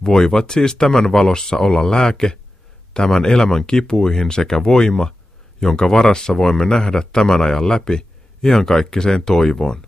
voivat siis tämän valossa olla lääke, tämän elämän kipuihin sekä voima, jonka varassa voimme nähdä tämän ajan läpi iankaikkiseen toivoon.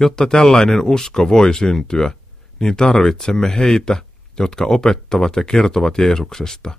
Jotta tällainen usko voi syntyä, niin tarvitsemme heitä, jotka opettavat ja kertovat Jeesuksesta.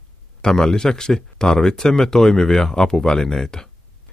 Tämän lisäksi tarvitsemme toimivia apuvälineitä.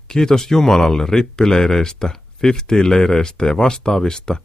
Kiitos Jumalalle rippileireistä, 50-leireistä ja vastaavista,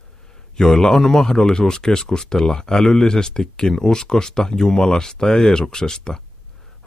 joilla on mahdollisuus keskustella älyllisestikin uskosta, Jumalasta ja Jeesuksesta,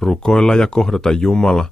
rukoilla ja kohdata Jumala,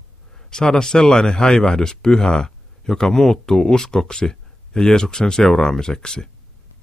saada sellainen häivähdys pyhää, joka muuttuu uskoksi ja Jeesuksen seuraamiseksi.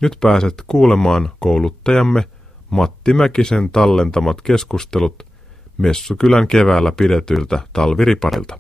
Nyt pääset kuulemaan kouluttajamme Matti Mäkisen tallentamat keskustelut Messukylän keväällä pidetyltä talviriparilta.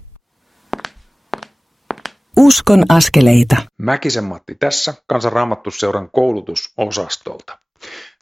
Uskon askeleita. Mäkisen Matti tässä Kansanraamattusseuran koulutusosastolta.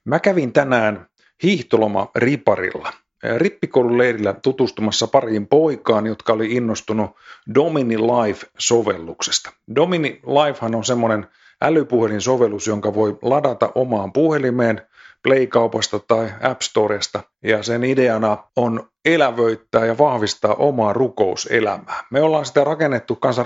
Mä kävin tänään hiihtoloma Riparilla rippikoulun leirillä tutustumassa pariin poikaan, jotka oli innostunut Domini Live-sovelluksesta. Domini Livehan on semmoinen älypuhelin-sovellus, jonka voi ladata omaan puhelimeen Play-kaupasta tai App Storesta. Ja sen ideana on elävöittää ja vahvistaa omaa rukouselämää. Me ollaan sitä rakennettu kansan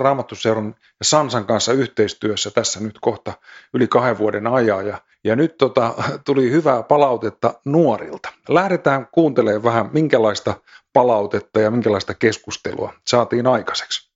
raamattuseuran ja Sansan kanssa yhteistyössä tässä nyt kohta yli kahden vuoden ajan. Ja ja nyt tota, tuli hyvää palautetta nuorilta. Lähdetään kuuntelemaan vähän, minkälaista palautetta ja minkälaista keskustelua saatiin aikaiseksi.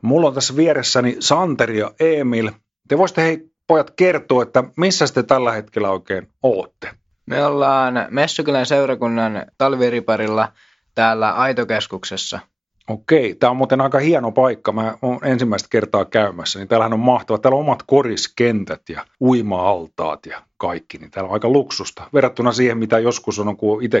Mulla on tässä vieressäni Santeri ja Emil. Te voisitte hei pojat kertoa, että missä te tällä hetkellä oikein olette? Me ollaan Messukylän seurakunnan talviriparilla täällä Aitokeskuksessa – Okei, tämä on muuten aika hieno paikka. Mä oon ensimmäistä kertaa käymässä, niin täällähän on mahtava. Täällä on omat koriskentät ja uima-altaat ja kaikki, niin täällä on aika luksusta verrattuna siihen, mitä joskus on, kun itse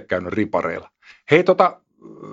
käynyt ripareilla. Hei, tota,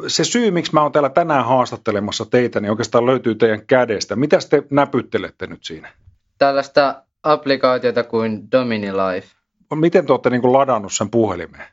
se syy, miksi mä oon täällä tänään haastattelemassa teitä, niin oikeastaan löytyy teidän kädestä. Mitä te näpyttelette nyt siinä? Tällaista applikaatiota kuin Domini Life. Miten te olette niin ladannut sen puhelimeen?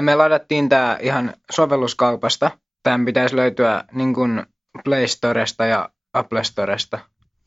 Me ladattiin tämä ihan sovelluskaupasta – tämän pitäisi löytyä niin kuin Play Storesta ja Apple Storesta.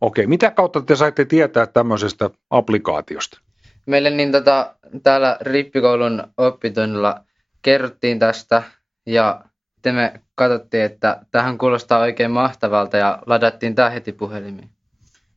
Okei, mitä kautta te saitte tietää tämmöisestä applikaatiosta? Meille niin tota, täällä rippikoulun oppitunnilla kerrottiin tästä ja sitten me katsottiin, että tähän kuulostaa oikein mahtavalta ja ladattiin tämä heti puhelimiin.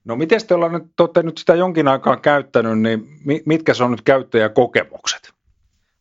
No miten te, nyt, te olette nyt sitä jonkin aikaa käyttänyt, niin mitkä se on nyt käyttäjäkokemukset?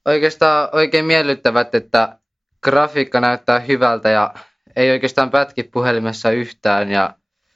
Oikeastaan oikein miellyttävät, että grafiikka näyttää hyvältä ja ei oikeastaan pätki puhelimessa yhtään ja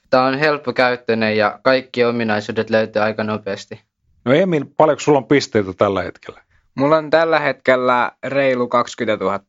tämä on helppokäyttöinen ja kaikki ominaisuudet löytyy aika nopeasti. No Emil, paljonko sulla on pisteitä tällä hetkellä? Mulla on tällä hetkellä reilu 20 000.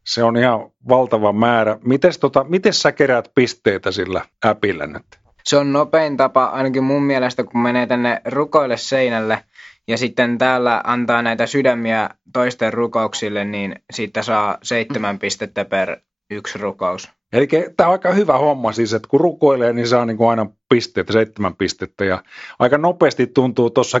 Se on ihan valtava määrä. Mites, tota, miten sä keräät pisteitä sillä äpillä nyt? Se on nopein tapa ainakin mun mielestä, kun menee tänne rukoille seinälle – ja sitten täällä antaa näitä sydämiä toisten rukouksille, niin siitä saa seitsemän pistettä per yksi rukous. Eli tämä on aika hyvä homma siis, että kun rukoilee, niin saa niin kuin aina pisteitä, seitsemän pistettä ja aika nopeasti tuntuu tuossa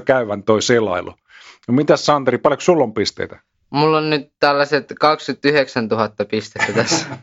käyvän toi selailu. No mitäs Santeri, paljonko sulla on pisteitä? Mulla on nyt tällaiset 29 000 pistettä tässä.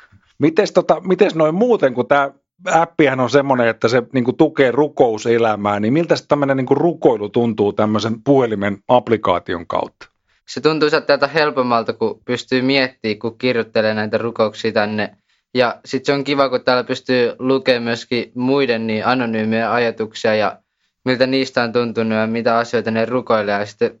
Mites, tota, mites noin muuten, kun tämä appihan on semmoinen, että se niin tukee rukouselämää, niin miltä tämmöinen niin rukoilu tuntuu tämmöisen puhelimen applikaation kautta? Se tuntuu sieltä helpommalta, kun pystyy miettimään, kun kirjoittelee näitä rukouksia tänne. Ja sitten se on kiva, kun täällä pystyy lukemaan myöskin muiden niin anonyymejä ajatuksia ja miltä niistä on tuntunut ja mitä asioita ne rukoilee. Ja sitten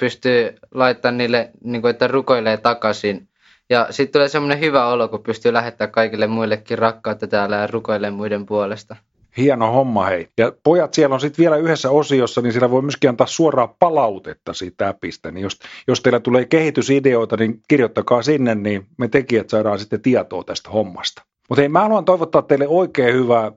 pystyy laittamaan niille, niin kuin, että rukoilee takaisin. Ja sitten tulee semmoinen hyvä olo, kun pystyy lähettämään kaikille muillekin rakkautta täällä ja rukoilee muiden puolesta. Hieno homma hei. Ja pojat siellä on sitten vielä yhdessä osiossa, niin siellä voi myöskin antaa suoraa palautetta siitä appista. Niin jos, jos teillä tulee kehitysideoita, niin kirjoittakaa sinne, niin me tekijät saadaan sitten tietoa tästä hommasta. Mutta hei, mä haluan toivottaa teille oikein hyvää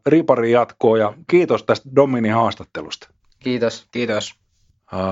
riparin jatkoa ja kiitos tästä Dominin haastattelusta. Kiitos. Kiitos.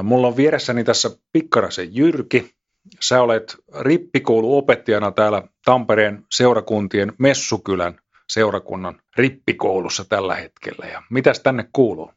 Mulla on vieressäni tässä Pikkarasen Jyrki. Sä olet rippikouluopettajana täällä Tampereen seurakuntien Messukylän seurakunnan rippikoulussa tällä hetkellä. Ja mitäs tänne kuuluu?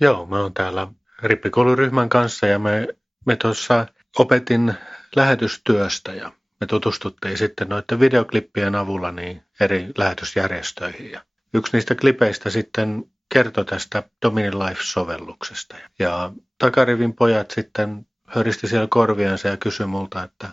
Joo, mä oon täällä rippikouluryhmän kanssa ja me, me tuossa opetin lähetystyöstä ja me tutustuttiin sitten noiden videoklippien avulla niin eri lähetysjärjestöihin. Ja yksi niistä klipeistä sitten kertoi tästä Domini Life-sovelluksesta. Ja takarivin pojat sitten höristi siellä korviansa ja kysyi multa, että,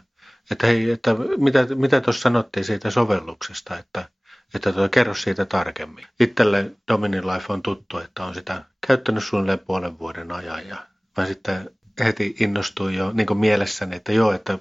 että hei, että mitä, mitä tuossa sanottiin siitä sovelluksesta, että, että tuo, kerro siitä tarkemmin. Itselle Domini Life on tuttu, että on sitä käyttänyt suunnilleen puolen vuoden ajan ja mä sitten heti innostuin jo niin mielessäni, että joo, että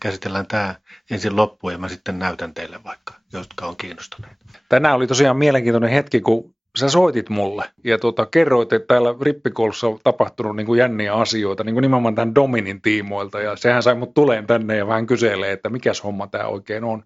käsitellään tämä ensin loppuun ja mä sitten näytän teille vaikka, jotka on kiinnostuneet. Tänään oli tosiaan mielenkiintoinen hetki, kun sä soitit mulle ja tota, kerroit, että täällä rippikoulussa on tapahtunut niin kuin jänniä asioita, niin kuin nimenomaan tämän Dominin tiimoilta ja sehän sai mut tuleen tänne ja vähän kyselee, että mikäs homma tämä oikein on.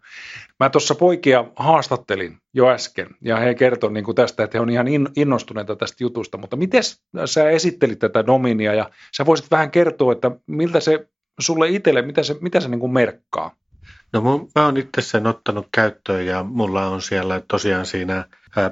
Mä tuossa poikia haastattelin jo äsken ja he kertoivat niin tästä, että he on ihan innostuneita tästä jutusta, mutta miten sä esittelit tätä Dominia ja sä voisit vähän kertoa, että miltä se sulle itselle, mitä se, mitä se niin kuin merkkaa? No mä oon itse sen ottanut käyttöön ja mulla on siellä tosiaan siinä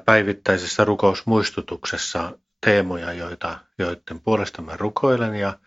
päivittäisessä rukousmuistutuksessa teemoja, joita, joiden puolesta mä rukoilen ja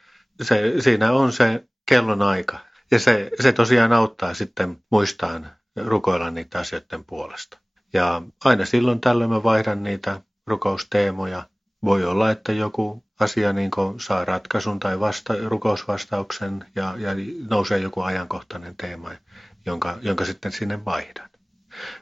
se, siinä on se kellon aika. Ja se, se tosiaan auttaa sitten muistaan rukoilla niitä asioiden puolesta. Ja aina silloin tällöin mä vaihdan niitä rukousteemoja. Voi olla, että joku asia niin saa ratkaisun tai vasta, rukousvastauksen ja, ja nousee joku ajankohtainen teema, jonka, jonka sitten sinne vaihdan.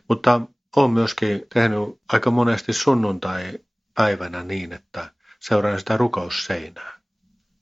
Mutta olen myöskin tehnyt aika monesti sunnuntai-päivänä niin, että seuraan sitä rukousseinää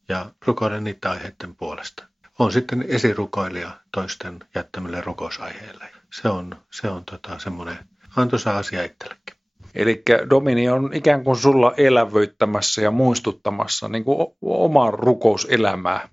ja rukoilen niitä aiheiden puolesta. On sitten esirukoilija toisten jättämille rukousaiheille. Se on, se on tota, semmoinen antoisa asia itsellekin. Eli Domini on ikään kuin sulla elävöittämässä ja muistuttamassa niin kuin omaa rukouselämää.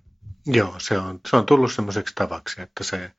Joo, se on, se on tullut semmoiseksi tavaksi, että se,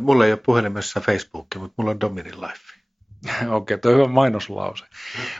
mulla ei ole puhelimessa Facebook, mutta mulla on Domini Life. Okei, okay, tuo on hyvä mainoslause.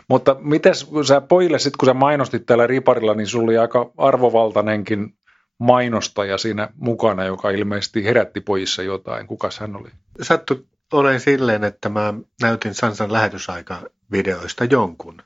Mutta mites sä pojille sitten, kun sä mainostit täällä Riparilla, niin sulla oli aika arvovaltainenkin mainostaja siinä mukana, joka ilmeisesti herätti pojissa jotain. Kukas hän oli? Sattu olen silleen, että mä näytin Sansan lähetysaika-videoista jonkun.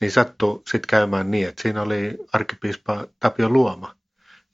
Niin sattu sitten käymään niin, että siinä oli arkkipiispa Tapio Luoma,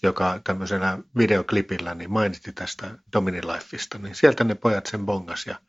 joka tämmöisellä videoklipillä niin mainitti tästä Domini Lifeista. Niin sieltä ne pojat sen bongas ja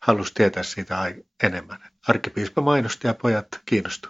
halusi tietää siitä enemmän. Arkkipiispa mainosti ja pojat kiinnostu.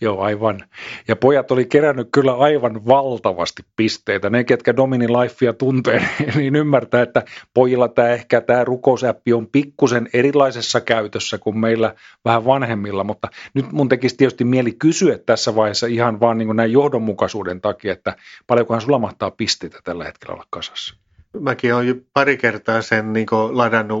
Joo, aivan. Ja pojat oli kerännyt kyllä aivan valtavasti pisteitä. Ne, ketkä Domini Lifea tuntee, niin ymmärtää, että pojilla tämä ehkä tämä rukousäppi on pikkusen erilaisessa käytössä kuin meillä vähän vanhemmilla, mutta nyt mun tekisi tietysti mieli kysyä tässä vaiheessa ihan vaan niin näin johdonmukaisuuden takia, että paljonkohan sulla mahtaa pisteitä tällä hetkellä olla kasassa? Mäkin olen pari kertaa sen niin ladannut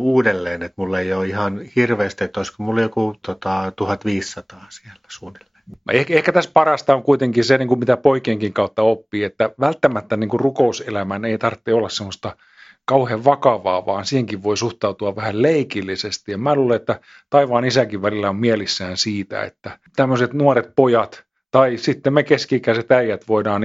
uudelleen, että mulla ei ole ihan hirveästi, että olisiko mulla joku tota, 1500 siellä suunnilleen. Ehkä, ehkä tässä parasta on kuitenkin se, niin kuin mitä poikienkin kautta oppii, että välttämättä niin kuin rukouselämän ei tarvitse olla semmoista kauhean vakavaa, vaan siihenkin voi suhtautua vähän leikillisesti. Ja mä luulen, että taivaan isäkin välillä on mielissään siitä, että tämmöiset nuoret pojat tai sitten me keski-ikäiset äijät voidaan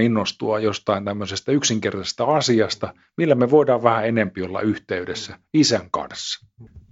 innostua jostain tämmöisestä yksinkertaisesta asiasta, millä me voidaan vähän enempi olla yhteydessä isän kanssa.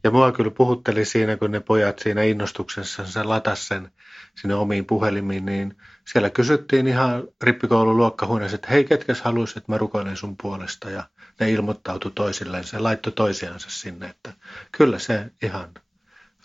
Ja mua kyllä puhutteli siinä, kun ne pojat siinä innostuksessa latas sen sinne omiin puhelimiin, niin siellä kysyttiin ihan rippikoulun luokkahuoneessa, että hei, ketkä haluaisit, että mä rukoilen sun puolesta. Ja ne ilmoittautui toisilleen, se laittoi toisiansa sinne, että kyllä se ihan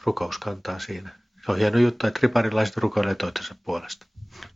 rukous kantaa siinä. Se on hieno juttu, että riparilaiset rukoilee toisensa puolesta.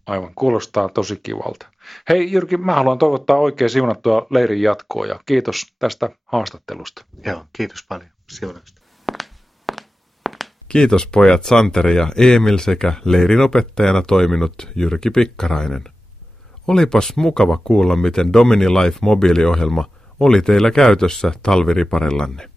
Aivan, kuulostaa tosi kivalta. Hei Jyrki, mä haluan toivottaa oikein siunattua leirin jatkoa ja kiitos tästä haastattelusta. Joo, kiitos paljon siunausta. Kiitos pojat Santeri ja Emil sekä leirin opettajana toiminut Jyrki Pikkarainen. Olipas mukava kuulla, miten Domini Life mobiiliohjelma oli teillä käytössä talviriparillanne.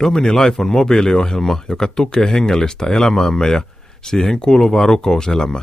Domini Life on mobiiliohjelma, joka tukee hengellistä elämäämme ja siihen kuuluvaa rukouselämää.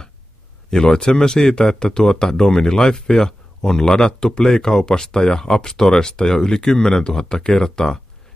Iloitsemme siitä, että tuota Domini Lifea on ladattu Play-kaupasta ja App Storesta jo yli 10 000 kertaa,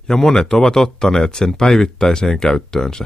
ja monet ovat ottaneet sen päivittäiseen käyttöönsä.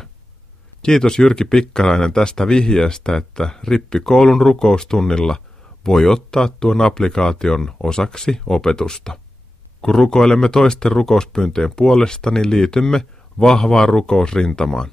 Kiitos Jyrki Pikkarainen tästä vihjeestä, että rippikoulun rukoustunnilla voi ottaa tuon applikaation osaksi opetusta. Kun rukoilemme toisten rukouspyyntöjen puolesta, niin liitymme vahvaan rukousrintamaan.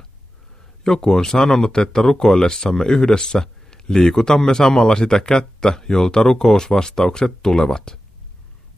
Joku on sanonut, että rukoillessamme yhdessä liikutamme samalla sitä kättä, jolta rukousvastaukset tulevat.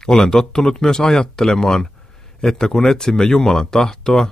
Olen tottunut myös ajattelemaan, että kun etsimme Jumalan tahtoa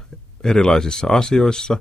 erilaisissa asioissa,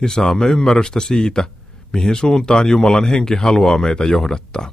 niin saamme ymmärrystä siitä, mihin suuntaan Jumalan henki haluaa meitä johdattaa.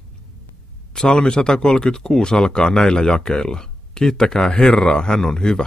Psalmi 136 alkaa näillä jakeilla. Kiittäkää Herraa, hän on hyvä.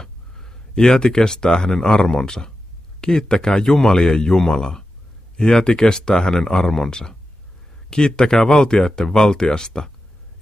Iäti kestää hänen armonsa. Kiittäkää Jumalien Jumalaa. Iäti kestää hänen armonsa. Kiittäkää valtiaiden valtiasta.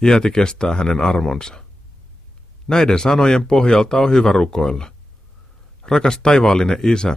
Iäti kestää hänen armonsa. Näiden sanojen pohjalta on hyvä rukoilla. Rakas taivaallinen Isä,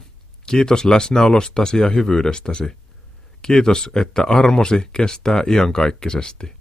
kiitos läsnäolostasi ja hyvyydestäsi. Kiitos, että armosi kestää iankaikkisesti.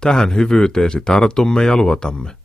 Tähän hyvyyteesi tartumme ja luotamme.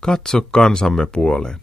Katso kansamme puoleen.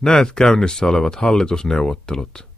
Näet käynnissä olevat hallitusneuvottelut.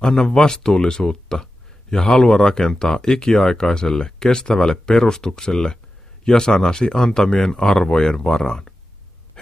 Anna vastuullisuutta ja halua rakentaa ikiaikaiselle, kestävälle perustukselle ja sanasi antamien arvojen varaan.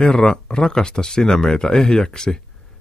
Herra, rakasta sinä meitä ehjäksi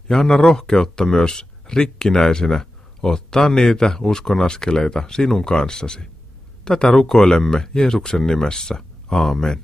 ja anna rohkeutta myös rikkinäisinä ottaa niitä uskonaskeleita sinun kanssasi. Tätä rukoilemme Jeesuksen nimessä. Aamen.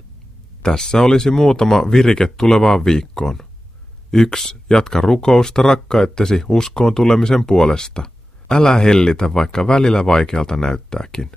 Tässä olisi muutama virike tulevaan viikkoon. Yksi, jatka rukousta rakkaittesi uskoon tulemisen puolesta. Älä hellitä, vaikka välillä vaikealta näyttääkin.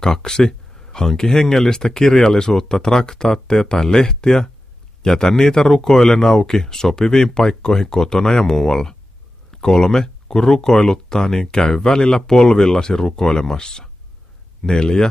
Kaksi, hanki hengellistä kirjallisuutta, traktaatteja tai lehtiä. Jätä niitä rukoilen auki sopiviin paikkoihin kotona ja muualla. Kolme, kun rukoiluttaa, niin käy välillä polvillasi rukoilemassa. Neljä,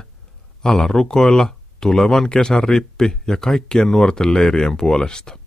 ala rukoilla tulevan kesän rippi ja kaikkien nuorten leirien puolesta.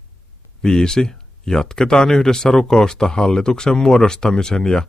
5. Jatketaan yhdessä rukousta hallituksen muodostamisen ja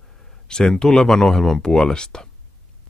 sen tulevan ohjelman puolesta.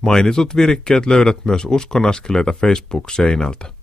Mainitut virikkeet löydät myös uskonaskeleita Facebook-seinältä.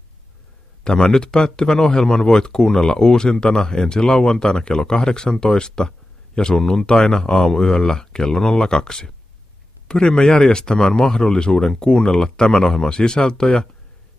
Tämän nyt päättyvän ohjelman voit kuunnella uusintana ensi lauantaina kello 18 ja sunnuntaina aamuyöllä kello 02. Pyrimme järjestämään mahdollisuuden kuunnella tämän ohjelman sisältöjä –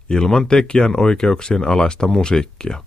ilman tekijän oikeuksien alaista musiikkia.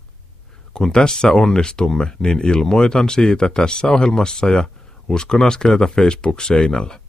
Kun tässä onnistumme, niin ilmoitan siitä tässä ohjelmassa ja Uskonaskeleita Facebook-seinällä.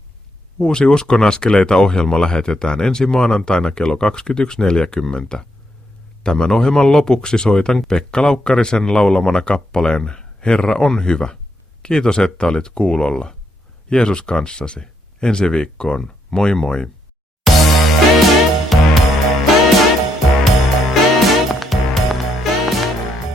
Uusi Uskonaskeleita ohjelma lähetetään ensi maanantaina kello 21.40. Tämän ohjelman lopuksi soitan Pekka Laukkarisen laulamana kappaleen Herra on hyvä. Kiitos, että olit kuulolla. Jeesus kanssasi. Ensi viikkoon. Moi moi.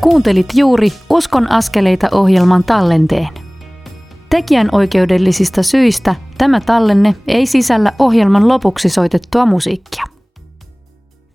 Kuuntelit juuri Uskon askeleita ohjelman tallenteen. Tekijän oikeudellisista syistä tämä tallenne ei sisällä ohjelman lopuksi soitettua musiikkia.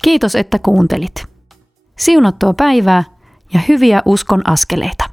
Kiitos, että kuuntelit. Siunattua päivää ja hyviä uskon askeleita.